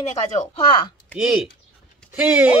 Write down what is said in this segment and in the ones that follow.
댕댕이네 가족 화 이, 티,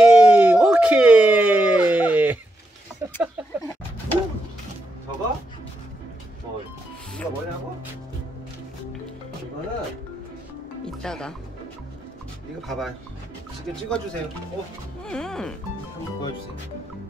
오케이. 저거? 뭐, 이거 뭐냐고? 이거는, 이따가 이거 봐봐요. 지금 찍어주세요. 어, 음 한번 보여주세요.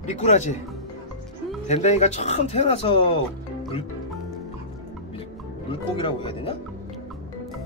미꾸라지. 댕댕이가 처음 태어나서 물, 밀, 물고기라고 해야 되냐?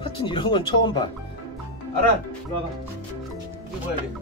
하여튼 이런 건 처음 봐. 아란, 이리 와봐. 이게 뭐야, 이게?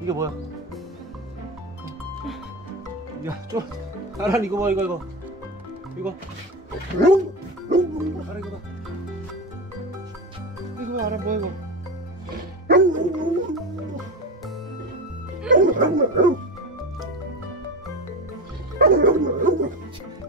이게 뭐야? 야, 좀. 아란, 이거 봐, 이거, 이거. 이거. 아란, 이거 봐. 이거 봐, 아란, 뭐야, 이거.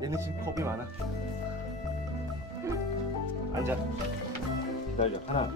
얘네 지금 겁이 많아. 앉아. 기다려. 하나.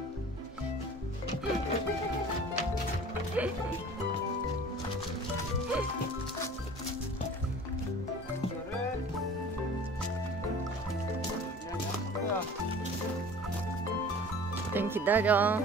땡 기다려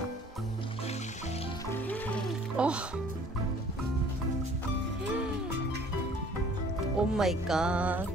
어. 오 마이 갓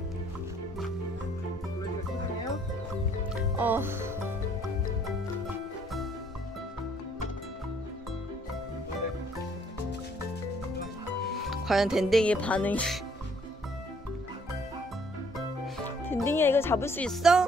어. 과연 댕댕이의 반응이 댕댕이야 이거 잡을 수 있어?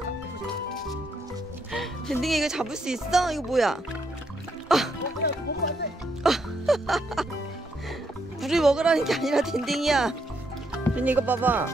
댕댕이 이거 잡을 수 있어? 이거 뭐야? 물을 먹으라는 게 아니라 댕댕이야 그러니 이거 봐봐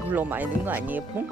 물 너무 많이 넣은 거 아니에요 퐁?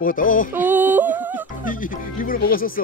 먹었다. 어, 오 입으로 먹었었어.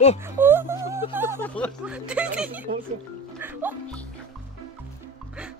어. 먹었어.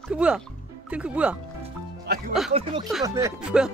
그 뭐야? 그, 그 뭐야? 아 이거 왜 꺼내놓기만 해. 뭐야?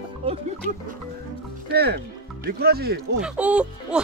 템 미꾸라지. 오, 오, 와,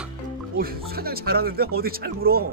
오 사냥 잘하는데 어디 잘 물어.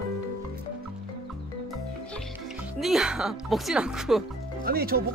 댕이야 먹진 않고. 아니 저 뭐.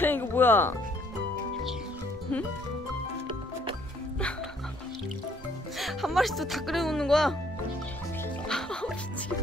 댕 이거 뭐야? 응? 한 마리씩 다 끓여놓는 거야? 아,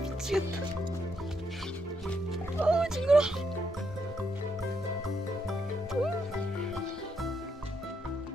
미치겠다. 어우 징그러.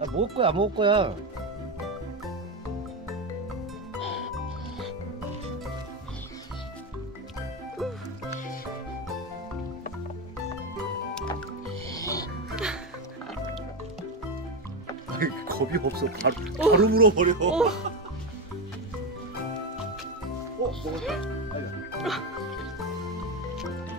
아 먹을 거야 안 먹을 거야. 겁이 없어. 바로 바로 물어버려. 어. 어 먹었다. 아니야.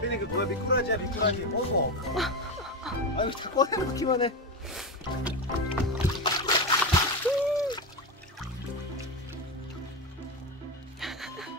괜히 그 뭐야 미꾸라지야 미꾸라지 먹어. 아유 다 꺼내 놓기만 해.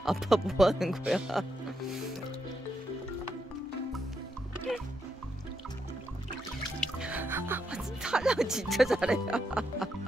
아빠 뭐 하는 거야? 진짜 잘해. 발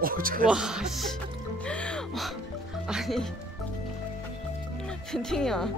어, 와, 씨. 어, 아니. 팬팅이야.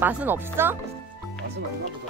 맛은 없어? 맛은 없나 보다.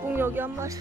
꼭 여기 한 마리.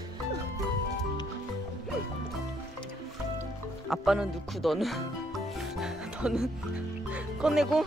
아빠는 넣고 너는 너는 꺼내고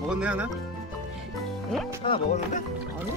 먹었네 하나? 응? 하나 먹었는데? 아니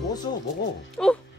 먹었어 먹어. 어.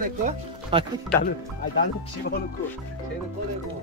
꺼낼 거야? 아니 나는 아니 나는 집어넣고 쟤는 꺼내고.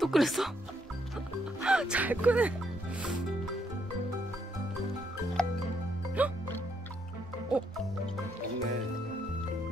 또 그랬어? 잘 끄네.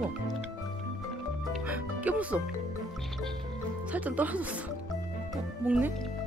없네. 깨물었어. 살짝 떨어졌어. 어, 먹네?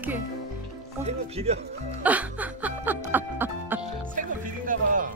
어, 어떻게? 새거 비려. 새거 비린가 봐.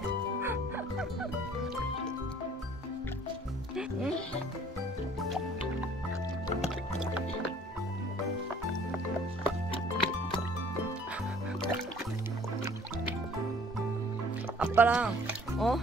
응? 아빠랑 어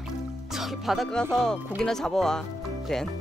저기 바닷가 가서 고기나 잡아와. 된.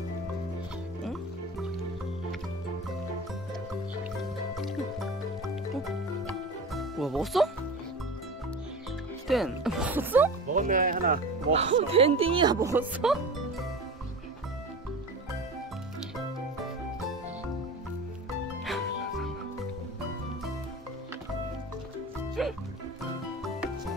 뭐야 먹었어? 된 먹었어? 먹었네 하나. 먹었어. 밴딩이야 먹었어?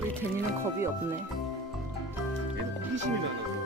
우리 데니는 겁이 없네. 얘는 호기심이 많아서.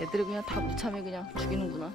애들이 그냥 다 무참해 그냥 죽이는구나.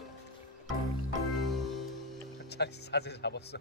사제 잡았어.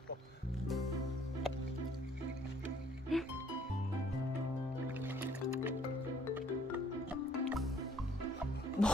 뭐?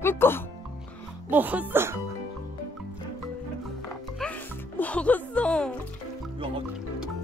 꿀꺽 먹었어. 먹었어. 야,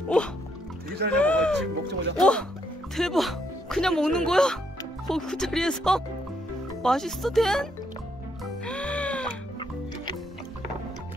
와, 되게 잘 잡아. 지금 먹자마자. 와, 대박. 그냥 먹는 거야? 거기 그 자리에서? 맛있어, 댄?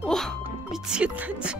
와, 미치겠다, 이제.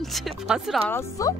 이제 맛을 알았어?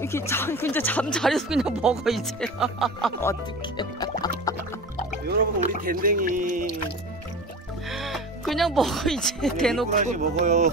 이렇게 잠, 근데 잠자리에서 그냥 먹어, 이제. 어떡해. 여러분 우리 댄댕이 그냥 먹어, 이제. 대놓고. 미꾸라지 먹어요.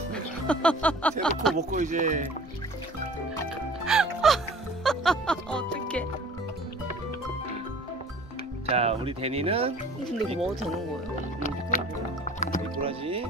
대놓고 먹고 이제 자 우리 데니는 근데 이거 먹어도 되는 거예요? 미꾸라지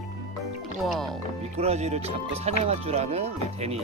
wow. 미꾸라지를 잡고 사냥할 줄 아는 우리 데니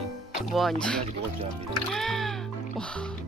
와, 이제. 미꾸라지 먹을 줄 압니다.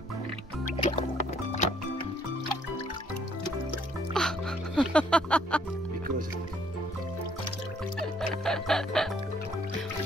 미끄러지.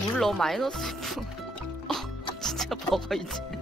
물 너무 많이 넣었어. 어, 진짜 먹어 이제.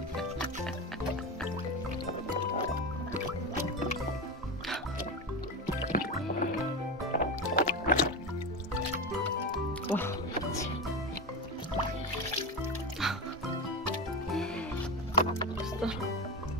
와.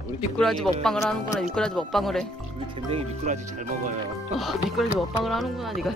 우리 미꾸라지 먹방을 하는구나. 미꾸라지 먹방을 해. 우리 댄댕이 미꾸라지 잘 먹어요. 어, 미꾸라지 먹방을 하는구나. 네가.